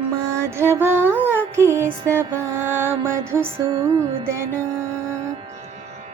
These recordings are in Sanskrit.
माधवा केशवा मधुसूदना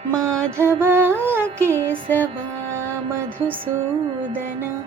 माधवा केशवा मधुसूदन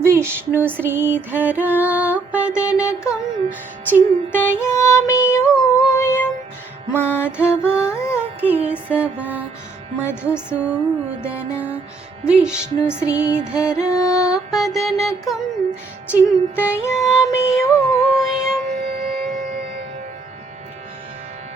विष्णुश्रीधरा पदनकं चिन्तयामि यूयं। माधवा केशवा मधुसूदन विष्णुश्रीधरा पदनकं चिन्तयामि यूयम्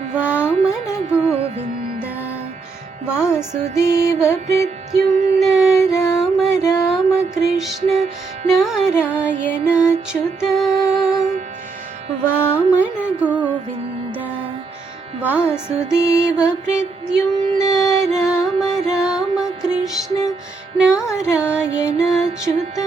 वामनगोविन्द वासुदेव प्रत्युम्न राम राम कृष्ण नारायणच्युत वामनगोविन्द वासुदेव प्रद्युम्न राम राम कृष्ण नारायणच्युत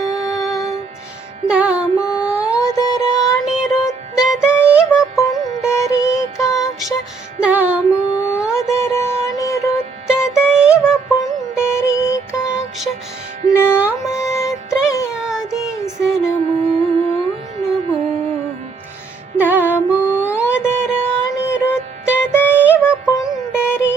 दामोदरानिरुद्धदैव now.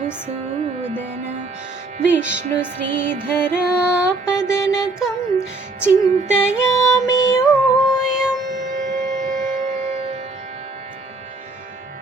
मधुसूदन विष्णुश्रीधरा पदनकं चिन्तयामि यूयम्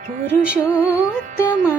पुरुषोत्तमा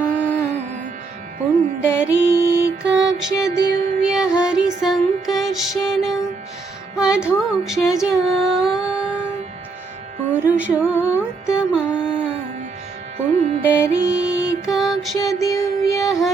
पुण्डरीकाक्षदिव्यहरिसङ्कर्षण अधोक्षजा पुरुषोत्तमा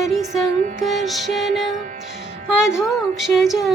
पुण्डरीकाक्षदिव्यहरिसङ्कर्षण अधोक्षजा।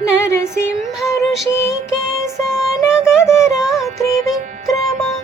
नरसिंहऋषिकेशानगदरात्रिविक्रम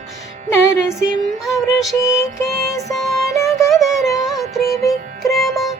नरसिंहऋषिकेशानगदरात्रिविक्रम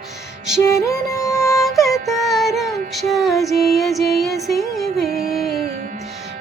शरणागत रक्षा जय जय सेवे।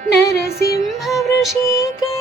नरसिंहऋषिकेशानगदरात्रिविक्रम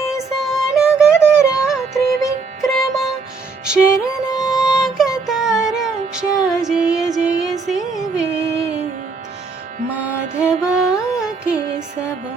माधवा केशवा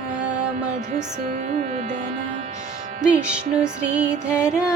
मधुसूदन विष्णुश्रीधरा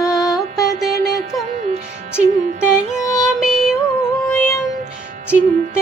पदनकं चिन्तयामि यूयं चिन्त